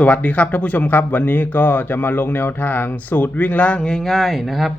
สวัสดีครับท่านผู้ชมครับ วันนี้ก็จะมาลงแนวทางสูตรวิ่งล่างง่าย ๆนะครับ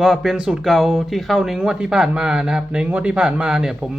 ก็เป็นสูตรเก่าที่เข้าในงวดที่ผ่านมานะครับ ในงวดที่ผ่านมาเนี่ยผม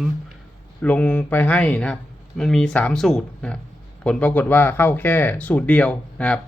ลงไปให้นะครับ มันมี 3 สูตรนะครับผลปรากฏว่าเข้าแค่สูตรเดียวนะครับ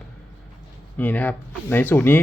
นี่นะครับ ในสูตรนี้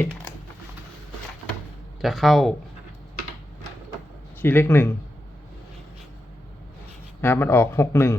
จะเข้าที่เลขหนึ่งนะครับมันออกหกหนึ่ง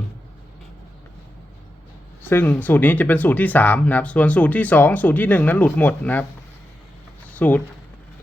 ซึ่งสูตรนี้จะเป็นสูตรที่3นะครับ ส่วนสูตรที่ 2 สูตรที่ 1 นั้นหลุดหมดนะครับ สูตร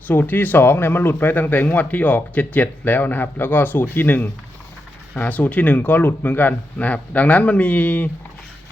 สูตรที่2เนี่ยมันหลุดไปตั้งแต่งวดที่ออก 77 แล้วนะครับ แล้วก็สูตรที่1อ่าสูตรที่ 1 ก็หลุดเหมือนกันนะครับ ดังนั้นมันมี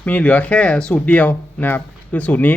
มีเหลือแค่สูตรเดียวนะครับ คือสูตรนี้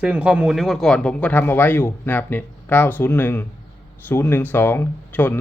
ซึ่งข้อมูลนี้งวดก่อนผมก็ทำเอาไว้อยู่นะครับเนี่ย901 012 ชน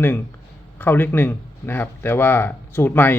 01 เข้าเลขหนึ่งนะครับ แต่ว่าสูตรใหม่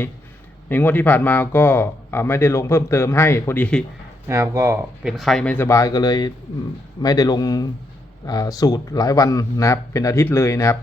ในงวดที่ผ่านมาก็ไม่ได้ลงเพิ่มเติมให้พอดีนะครับก็เป็นใครไม่สบายก็เลยไม่ได้ลงสูตรหลายวันนะครับเป็นอาทิตย์เลยนะครับ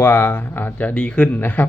กว่าอาจจะดีขึ้นนะครับ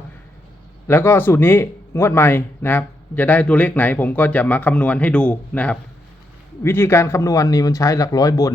แล้วก็สูตรนี้งวดใหม่นะครับ จะได้ตัวเลขไหนผมก็จะมาคำนวณให้ดูนะครับ วิธีการคำนวณนี่มันใช้หลักร้อยบน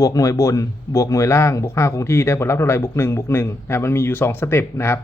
บวกหน่วยบน บวกหน่วยล่าง บวก5คงที่ได้ผลลัพธ์เท่าไหร่บวก1บวก1นะมันมีอยู่ 2 สเต็ปนะครับ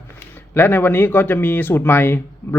และในวันนี้ก็จะมีสูตรใหม่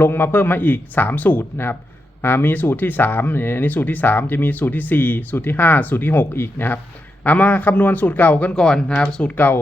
ลงมาเพิ่มมาอีก 3 สูตรนะครับอ่ามีสูตรที่3เนี่ยอันนี้สูตรที่ 3 จะมีสูตรที่ 4 สูตรที่ 5 สูตรที่ 6 อีกนะครับเอามาคำนวณสูตรเก่ากันก่อนนะครับ สูตรเก่า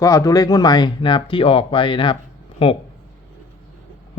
ก็เอาตัวเลขงวดใหม่นะครับที่ออกไปนะครับ 6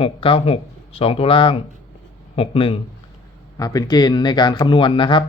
6 9 6 2 ตัวล่าง 6 1อ่าเป็นเกณฑ์ในการคำนวณนะครับ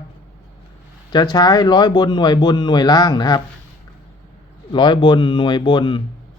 จะใช้ร้อยบนหน่วยบนหน่วยล่างนะครับร้อยบนหน่วยบน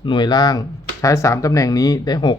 หน่วยล่าง ใช้สามตำแหน่งนี้ได้หก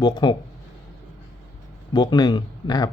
บวกหกบวกหนึ่งนะครับ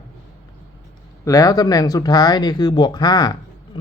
แล้วตำแหน่งสุดท้ายนี่คือบวกห้า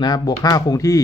นะครับบวกห้าคงที่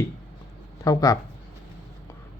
เท่ากับ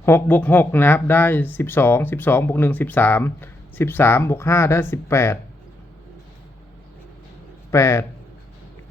หกบวกหกนะครับได้สิบสองสิบสองบวกหนึ่งสิบสามสิบสามบวกห้าได้สิบแปดแปด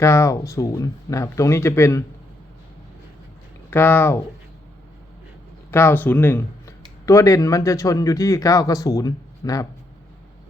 เก้าศูนย์นะครับ ตรงนี้จะเป็นเก้าเก้าศูนย์หนึ่ง ตัวเด่นมันจะชนอยู่ที่ 9 กับ0นะครับ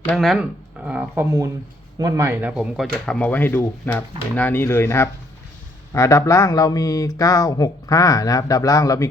ดังนั้นข้อมูลงวดใหม่นะผมก็จะทำมาไว้ให้ดูนะครับในหน้านี้เลยนะครับดับล่างเรามี 965 นะครับ ดับล่างเรามี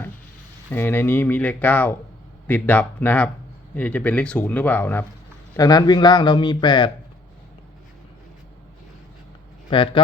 965 ในในนี้มีเลข 9 ติดดับนะครับจะเป็นเลข0หรือเปล่านะครับดังนั้นวิ่งล่างเรามี 8 890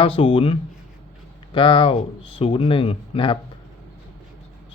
901 นะครับ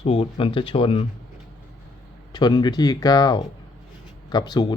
สูตรมันจะชน ชนอยู่ที่ 9 กับ 0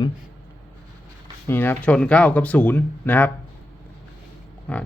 นี่นะครับชน 9 กับ 0 นะครับ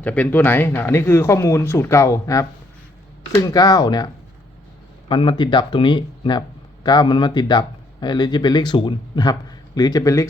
จะเป็นตัวไหนนะอันนี้คือข้อมูลสูตรเก่านะครับ ซึ่ง 9 เนี่ย มันมาติดดับตรงนี้นะครับ 9 มันมาติดดับหรือจะเป็นเลข 0 นะครับ หรือจะเป็นเลข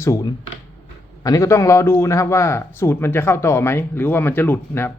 0 อันนี้ก็ต้องรอดูนะครับว่าสูตรมันจะเข้าต่อไหม หรือว่ามันจะหลุดนะครับ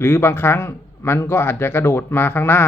หรือบางครั้งมันก็อาจจะกระโดดมาข้างหน้า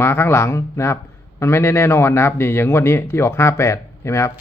มาข้างหลังนะครับ มันไม่แน่นอนนะครับนี่อย่างงวดนี้ที่ออกห้าแปดเห็นไหมครับ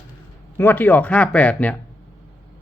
งวดที่ออกห้าแปดเนี่ย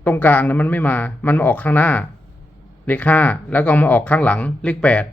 ตรงกลางเนี่ยมันไม่มา มันมาออกข้างหน้า เลขห้าแล้วก็มาออกข้างหลังเลขแปด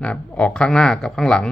นะครับออกข้างหน้ากับข้างหลัง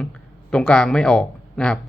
ตรงกลางไม่ออกนะครับ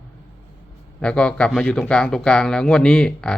แล้วก็กลับมาอยู่ตรงกลางตรงกลางแล้วงวดนี้อ่า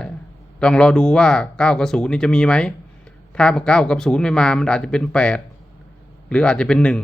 ต้องรอดูว่าเก้ากับศูนย์นี่จะมีไหม ถ้าเก้ากับศูนย์ไม่มา มันอาจจะเป็นแปดหรืออาจจะเป็นหนึ่ง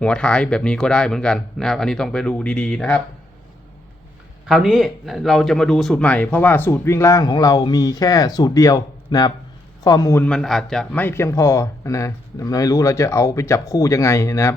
หัวท้ายแบบนี้ก็ได้เหมือนกันนะครับ อันนี้ต้องไปดูดีๆนะครับ คราวนี้เราจะมาดูสูตรใหม่เพราะว่าสูตรวิ่งล่างของเรามีแค่สูตรเดียวนะครับ ข้อมูลมันอาจจะไม่เพียงพอนะไม่รู้เราจะเอาไปจับคู่ยังไงนะครับ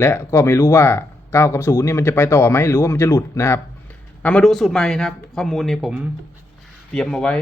และก็ไม่รู้ว่า9กับ0นี่มันจะไปต่อไหมหรือว่ามันจะหลุดนะครับเอามาดูสูตรใหม่นะครับ ข้อมูลนี่ผมเตรียมมาไว้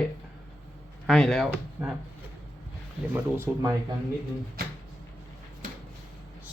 ให้แล้วนะครับ เดี๋ยวมาดูสูตรใหม่กันนิดนึง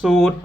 สูตร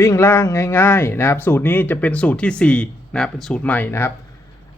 วิ่งล่างง่ายๆนะครับ สูตรนี้จะเป็นสูตรที่4นะครับเป็นสูตรใหม่นะครับ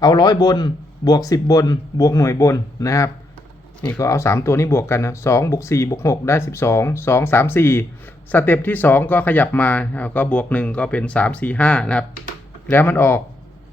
เอาร้อยบนบวก 10 บน บวกหน่วยบนนะครับ นี่ก็เอา 3 ตัวนี้บวกกันนะ2บวก4บวก6ได้ 12 2 3 4 สเต็ปที่ 2 ก็ขยับมาแล้วก็บวก 1 ก็เป็น 3 4 5 นะครับ แล้วมันออก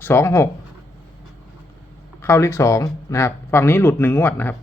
2 6 เข้าเลข2นะครับ ฝั่งนี้หลุด 1 งวดนะครับ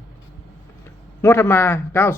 งวดถัดมา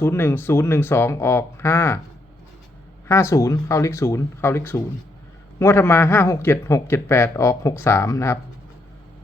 901 012 ออก 5 50เข้าเลข0เข้าเลข0งวดถัดมา567 678ออก63นะครับ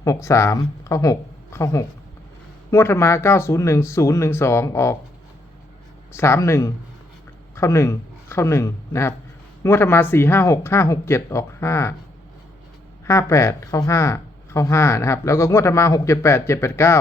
63เข้า6เข้า6งวดถัดมา901 012องออก31เข้าหนึ่งเข้าหนึ่งนะครับ งวดถัดมาสี่ห้าหกห้าหกเจ็ดออกห้าห้าแปดเข้าห้าเข้าห้านะครับ แล้วก็งวดถัดมาหกเจ็ดแปดเจ็ดแปดเก้า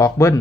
ออกเบิ้ล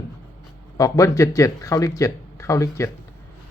ออกเบิ้ลเจ็ดเจ็ดเข้าเลขเจ็ดเข้าเลขเจ็ด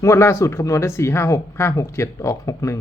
งวดล่าสุดคำนวณได้สี่ห้าหกห้าหกเจ็ดออกหกหนึ่ง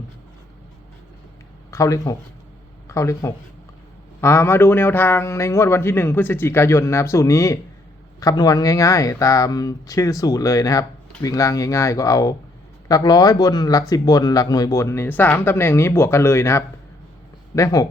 เข้าเลขหกเข้าเลขหกอ่ามาดูแนวทางในงวดวันที่หนึ่งพฤศจิกายนนะครับ สูตรนี้คำนวณง่าย ๆ ตามชื่อสูตรเลยนะครับ วิ่งล่างง่าย ๆ ก็เอา หลักร้อยบนหลักสิบบน หลักหน่วยบนนี่สามตำแหน่งนี้บวกกันเลยนะครับ ได้หก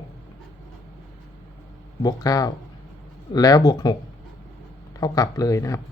บวกเก้าแล้วบวกหกเท่ากับเลยนะครับ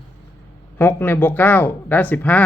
หกในบวกเก้าได้สิบห้า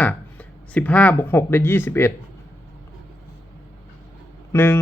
สิบห้าบวกหกได้ยี่สิบเอ็ดหนึ่ง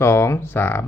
สองสาม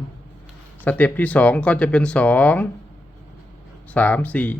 สเต็ปที่สองก็จะเป็นสองสามสี่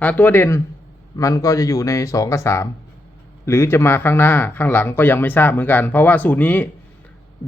อ่าตัวเด่นมันก็จะอยู่ในสองกับสามหรือจะมาข้างหน้าข้างหลังก็ยังไม่ทราบเหมือนกัน เพราะว่าสูตรนี้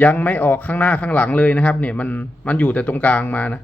ยังไม่ออกข้างหน้าข้างหลังเลยนะครับ เนี่ยมันมันอยู่แต่ตรงกลางมานะ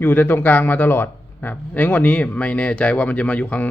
อยู่แต่ตรงกลางมาตลอดนะครับในงวดนี้ไม่แน่ใจว่ามันจะมาอยู่ข้าง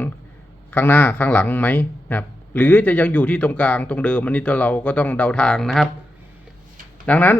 ข้างหน้าข้างหลังไหมนะครับ หรือจะยังอยู่ที่ตรงกลางตรงเดิมอันนี้ตัวเราก็ต้องเดาทางนะครับ ดังนั้น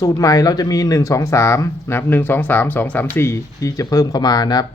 สูตรใหม่เราจะมีหนึ่งสองสามนะครับหนึ่งสองสามสองสามสี่ที่จะเพิ่มเข้ามานะครับ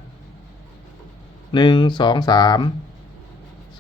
หนึ่งสองสาม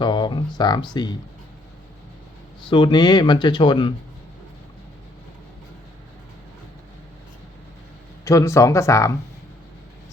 สองสามสี่สูตรนี้มันจะชน ชนสองกับสาม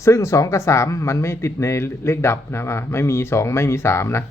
ซึ่งสองกับสามมันไม่ติดในเลขดับนะไม่มีสองไม่มีสามนะ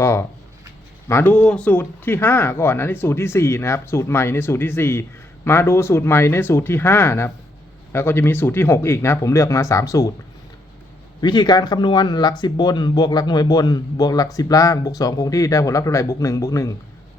ก็ มาดูสูตรที่ห้าก่อนอันนี้สูตรที่สี่นะครับ สูตรใหม่ในสูตรที่สี่มาดูสูตรใหม่ในสูตรที่ห้านะครับ แล้วก็จะมีสูตรที่หกอีกนะผมเลือกมาสามสูตร วิธีการคำนวณหลักสิบบน บวกหลักหน่วยบน บวกหลักสิบล่าง บวกสองคงที่ได้ผลลัพธ์เท่าไหร่บวกหนึ่งบวกหนึ่ง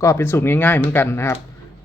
ก็เป็นสูตรง่ายๆเหมือนกันนะครับ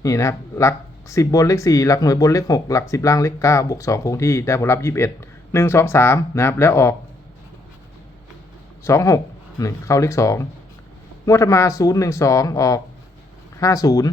นี่นะครับ หลักสิบบนเลขสี่หลักหน่วยบนเลขหกหลักสิบล่างเลขเก้าบวกสองคงที่ได้ผลลัพธ์ยี่สิบเอ็ดหนึ่งสองสามนะครับ แล้วออกสองหกหนึ่งเข้าเลขสอง วดธรรมาศูนย์หนึ่งสองออกห้าศูนย์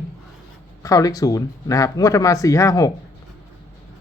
เข้าเลขศูนย์นะครับ งวดธรรมาสี่ห้าหก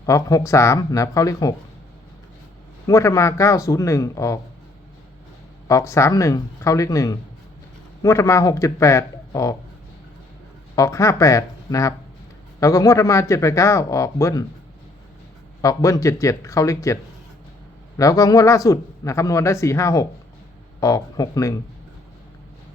ออกหกสามนะครับ เข้าเลขหกงวดธรรมา901ออกออก31เข้าเลข1งงวดธรรมา678ออกออก58นะครับ แล้วก็งวดธรรมา789ออกเบิ้ลออกเบิ้ล77เจ็ดเข้าเลข7แล้วก็งวดล่าสุดนะคำนวณได้456ออก61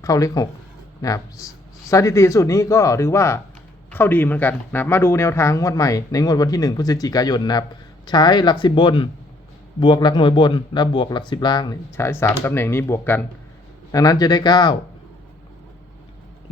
เข้าเลข6นะครับสถิติสูตรนี้ก็ถือว่าเข้าดีเหมือนกันนะมาดูแนวทางงวดใหม่ในงวดวันที่ 1พฤศจิกายนนะครับ ใช้หลักสิบบน บวกหลักหน่วยบน และบวกหลักสิบล่างนี่ใช้สามตำแหน่งนี้บวกกัน ดังนั้นจะได้เก้า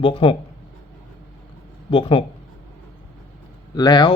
บวกหกบวกหกแล้ว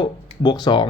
บวกสอง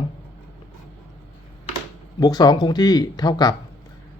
บวกสองคงที่เท่ากับ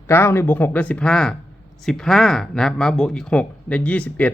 เก้านี่บวกหกได้สิ บห้าสิบห้านะครับ มาบวกอีกหกได้ยี่สิบเอ็ด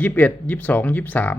ยี่สิบเอ็ดยี่สิบสองยี่สิบสาม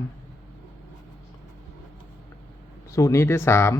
สูตรนี้ได้สาม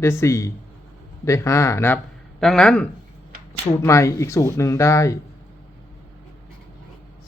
ได้สี่ได้ห้านะครับ ดังนั้นสูตรใหม่อีกสูตรหนึ่งได้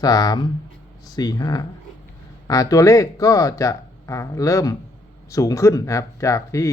สามสี่ห้าอ่าตัวเลขก็จะเริ่มสูงขึ้นนะครับ จากที่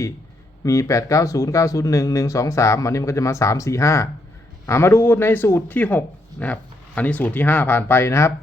มี 8 9 0 9 0 1 1 2 3อันนี้มันก็จะมา 3 4 5อ่ามาดูในสูตรที่ 6 นะครับ อันนี้สูตรที่ 5 ผ่านไปนะครับ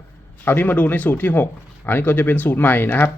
เอาที่มาดูในสูตรที่ 6 อันนี้ก็จะเป็นสูตรใหม่นะครับ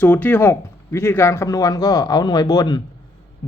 สูตรที่ 6 วิธีการคำนวณก็เอาหน่วยบน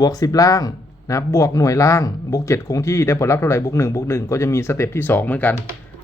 บวก 10 ล่างนะครับบวกหน่วยล่างบวกเจ็ดคงที่ได้ผลลัพธ์เท่าไหร่บวกหนึ่งบวกหนึ่งก็จะมีสเต็ปที่สองเหมือนกัน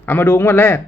เอามาดูงวดแรก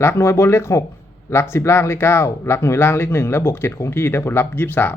หลักหน่วยบนเลขหกหลักสิบล่างเลขเก้าหลักหน่วยล่างเลขหนึ่งแล้วบวกเจ็ดคงที่ได้ผลลัพธ์ยี่สิบสาม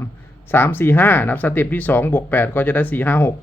สามสี่ห้านับสเต็ปที่สองบวกแปดก็จะได้สี่ห้าหก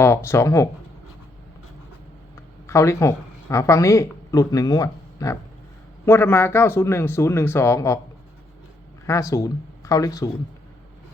ออกสองหกเข้าเลขหก ฝั่งนี้หลุดหนึ่งงวดนะครับ งวดถัดมาเก้าศูนย์หนึ่งศูนย์หนึ่งสองออกห้าศูนย์เข้าเลขศูนย์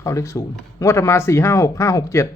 เข้าเลขศูนย์งวดถัดมาสี่ห้าหกห้าหกเจ็ด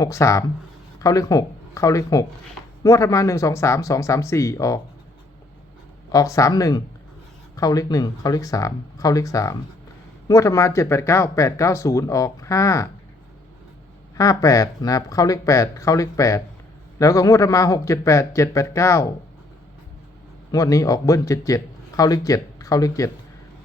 หกสามเข้าเลขหกเข้าเลขหกงวดถัดมาหนึ่งสองสามสองสามสี่ออก ออกสามหนึ่งเข้าเลขหนึ่งเข้าเลขสามเข้าเลขสามงวดถัดมาเจ็ดแปดเก้าแปดเก้าศูนย์ออกห้าห้าแปดนะครับ เข้าเลขแปดเข้าเลขแปด แล้วก็งวดมาหกเจ็ดแปดเจ็ดแปดเก้างวดนี้ออกเบิ้ลเจ็ดเจ็ดเข้าเลขเจ็ดเข้าเลขเจ็ด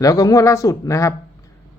แล้วก็งวดล่าสุดนะครับ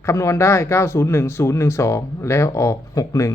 คำนวณได้เก้าศูนย์หนึ่งศูนย์หนึ่งสองแล้วออกหกหนึ่ง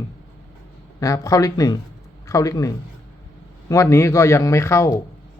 นะครับเข้าเลขหนึ่งเข้าเลขหนึ่งงวดนี้ก็ยังไม่เข้า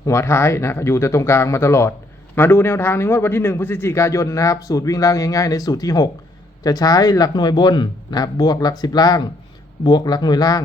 หัวท้ายนะอยู่แต่ตรงกลางมาตลอด มาดูแนวทางในงวดวันที่ 1พฤศจิกายนนะครับ สูตรวิ่งล่างง่ายๆในสูตรที่ 6 จะใช้หลักหน่วยบนนะครับบวกหลัก 10 ล่าง บวกหลักหน่วยล่าง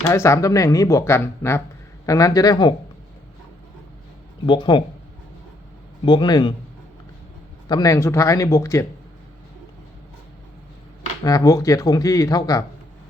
ใช้ 3 ตำแหน่งนี้บวกกันนะครับ ดังนั้นจะได้ 6 บวก 6 บวก 1 ตำแหน่งสุดท้ายในบวก7นะบวก 7 คงที่เท่ากับ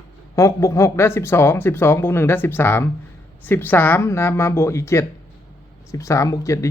6 บวก 6 ได้ 12 12 บวก 1 ได้ 13 13 นะ มาบวกอีก 7 13 บวก 7 ได้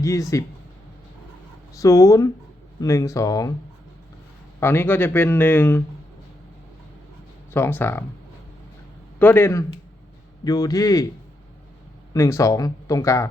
20ศูนย์หนึ่งสองฝั่งนี้ก็จะเป็นหนึ่งสองสาม ตัวเด่นอยู่ที่หนึ่งสองตรงกลาง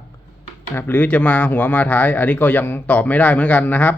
นะครับหรือจะมาหัวมาท้าย อันนี้ก็ยังตอบไม่ได้เหมือนกันนะครับ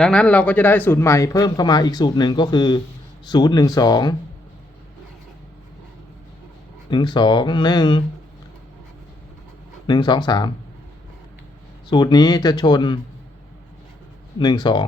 ดังนั้นเราก็จะได้สูตรใหม่เพิ่มเข้ามาอีกสูตรหนึ่งก็คือศูนย์หนึ่งสองหนึ่งสองหนึ่งหนึ่งสองสามสูตรนี้จะชนหนึ่งสอง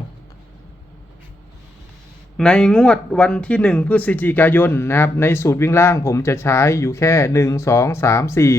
ในงวดวันที่หนึ่งพฤศจิกายนนะครับ ในสูตรวิ่งล่างผมจะใช้อยู่แค่หนึ่งสองสามสี่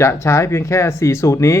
จะใช้เพียงแค่สี่สูตรนี้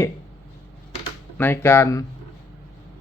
ในการ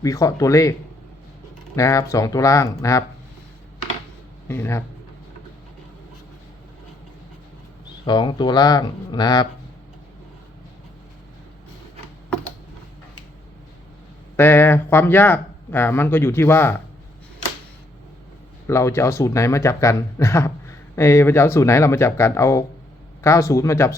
วิเคราะห์ตัวเลขนะครับสองตัวล่างนะครับนี่นะครับสองตัวล่างนะครับ แต่ความยากอ่ามันก็อยู่ที่ว่า เราจะเอาสูตรไหนมาจับกันนะครับเออจะเอาสูตรไหนเรามาจับกันเอา 90 มาจับ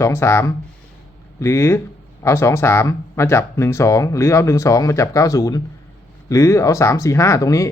23 หรือเอา 23 มาจับ 12 หรือเอา 12 มาจับ 90 หรือเอา 345 ตรงนี้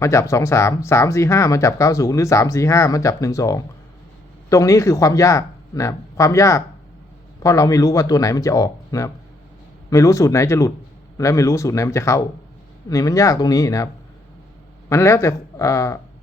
มาจับ 23 345 มาจับ 90 หรือ 345 มาจับ 12 ตรงนี้คือความยากนะครับความยาก เพราะเราไม่รู้ว่าตัวไหนมันจะออกนะครับไม่รู้สูตรไหนจะหลุด แล้วไม่รู้สูตรไหนมันจะเข้า นี่มันยากตรงนี้นะครับ มันแล้วแต่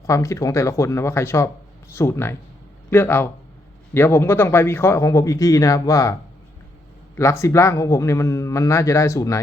ความคิดของแต่ละคนนะว่าใครชอบสูตรไหน เลือกเอา เดี๋ยวผมก็ต้องไปวิเคราะห์ของผมอีกทีนะครับว่า หลักสิบล่างของผมเนี่ยมันมันน่าจะได้สูตรไหน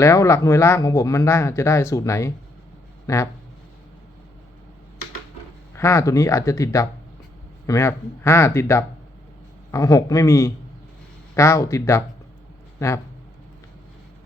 แล้วหลักหน่วยล่างของผมมันได้จะได้สูตรไหนนะครับห้าตัวนี้อาจจะติดดับเห็นไหมครับห้าติดดับ เอาหกไม่มีเก้าติดดับนะครับ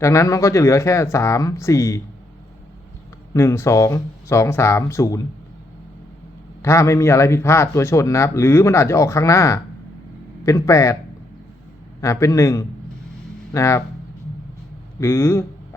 ดังนั้นมันก็จะเหลือแค่สามสี่ หนึ่งสองสองสามศูนย์ถ้าไม่มีอะไรผิดพลาดตัวชนนะครับ หรือมันอาจจะออกข้างหน้า เป็นแปดอ่าเป็นหนึ่งนะครับ หรือ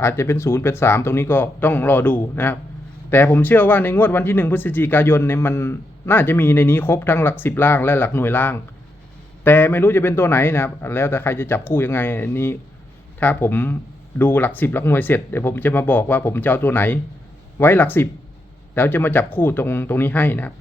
อาจจะเป็นศูนย์เป็นสามตรงนี้ก็ต้องรอดูนะครับ แต่ผมเชื่อว่าในงวดวันที่หนึ่งพฤศจิกายนเนี่ยมันน่าจะมีในนี้ครบทั้งหลักสิบล่างและหลักหน่วยล่าง แต่ไม่รู้จะเป็นตัวไหนนะครับ แล้วแต่ใครจะจับคู่ยังไงนนี้ ถ้าผมดูหลักสิบหลักหน่วยเสร็จเดี๋ยวผมจะมาบอกว่าผมจะเอาตัวไหน ไว้หลักสิบแล้วจะมาจับคู่ตรงตรงนี้ให้นะครับ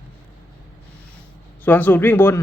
ส่วนสูตรวิ่งบน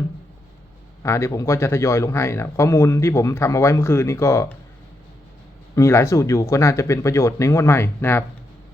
อ่าเดี๋ยวผมก็จะทยอยลงให้นะข้อมูลที่ผมทำเอาไว้เมื่อคืนนี้ก็ มีหลายสูตรอยู่ก็น่าจะเป็นประโยชน์ในงวดใหม่นะครับ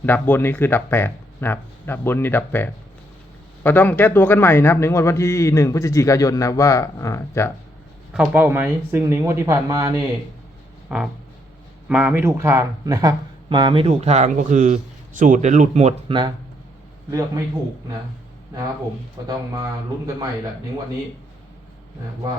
ดับบนนี่คือดับแปดนะครับ ดับบนนี่ดับแปดก็ต้องแก้ตัวกันใหม่นะครับ ในงวดวันที่หนึ่งพฤศจิกายนนะว่าอ่าจะเข้าเป้าไหม ซึ่งในงวดที่ผ่านมานี่อ่ามาไม่ถูกทางนะครับ มาไม่ถูกทางก็คือ สูตรเดี๋ยวหลุดหมดนะ เลือกไม่ถูกนะนะครับผมก็ต้องมาลุ้นกันใหม่แหละในงวันนี้นะว่า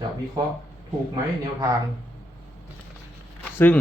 จะวิเคราะห์ถูกไหมแนวทาง ซึ่ง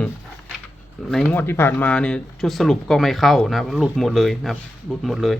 ในงวดที่ผ่านมาเนี่ยชุดสรุปก็ไม่เข้านะหลุดหมดเลยนะครับหลุดหมดเลย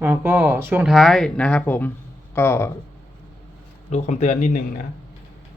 อ๋อก็ช่วงท้ายนะครับผมก็ดูคำเตือนนิดนึงนะ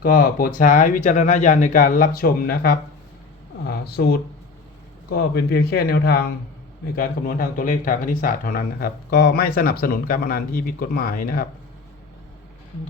ก็โปรดใช้วิจารณญาณในการรับชมนะครับ สูตรก็เป็นเพียงแค่แนวทางในการคำนวณทางตัวเลขทางคณิตศาสตร์เท่านั้นนะครับ ก็ไม่สนับสนุนการพนันที่ผิดกฎหมายนะครับ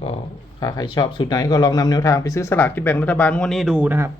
ก็ถ้าใครชอบสูตรไหนก็ลองนำแนวทางไปซื้อสลากกินแบ่งรัฐบาลงวดนี้ดูนะครับ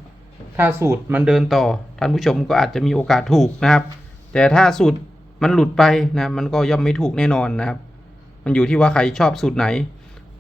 ถ้าสูตรมันเดินต่อท่านผู้ชมก็อาจจะมีโอกาสถูกนะครับ แต่ถ้าสูตรมันหลุดไปนะมันก็ย่อมไม่ถูกแน่นอนนะครับ มันอยู่ที่ว่าใครชอบสูตรไหน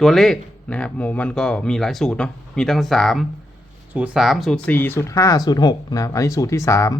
ตัวเลขนะครับโมมันก็มีหลายสูตรเนาะมีตั้งสาม สูตรสามสูตรสี่สูตรห้าสูตรหกนะครับ อันนี้สูตรที่สาม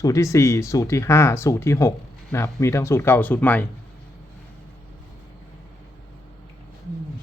สูตรที่สี่สูตรที่ห้าสูตรที่หกนะครับ มีทั้งสูตรเก่าสูตรใหม่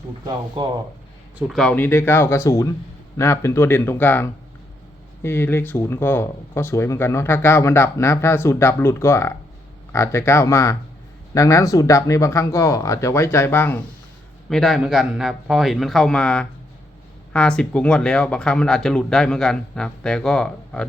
สูตรเก่าก็สูตรเก่านี้ได้เก้ากับศูนย์นะครับ เป็นตัวเด่นตรงกลางที่เลขศูนย์ก็ก็สวยเหมือนกันเนาะ ถ้าเก้ามันดับนะครับ ถ้าสูตรดับหลุดก็อาจจะเก้ามา ดังนั้นสูตรดับในบางครั้งก็อาจจะไว้ใจบ้างไม่ได้เหมือนกันนะครับ พอเห็นมันเข้ามา ห้าสิบกว่างวดแล้ว บางครั้งมันอาจจะหลุดได้เหมือนกันนะครับ แต่ก็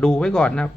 ดูไว้ก่อนนะครับ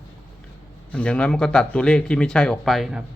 อย่างน้อยมันก็ตัดตัวเลขที่ไม่ใช่ออกไปนะครับ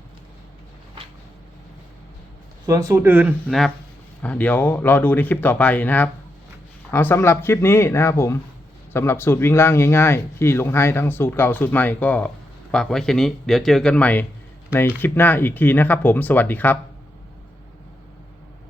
ส่วนสูตรอื่นนะครับ เดี๋ยวรอดูในคลิปต่อไปนะครับ เอาสำหรับคลิปนี้นะครับผมสำหรับสูตรวิ่งล่างง่ายๆ ที่ลงให้ทั้งสูตรเก่าสูตรใหม่ก็ฝากไว้แค่นี้ เดี๋ยวเจอกันใหม่ในคลิปหน้าอีกทีนะครับผม สวัสดีครับ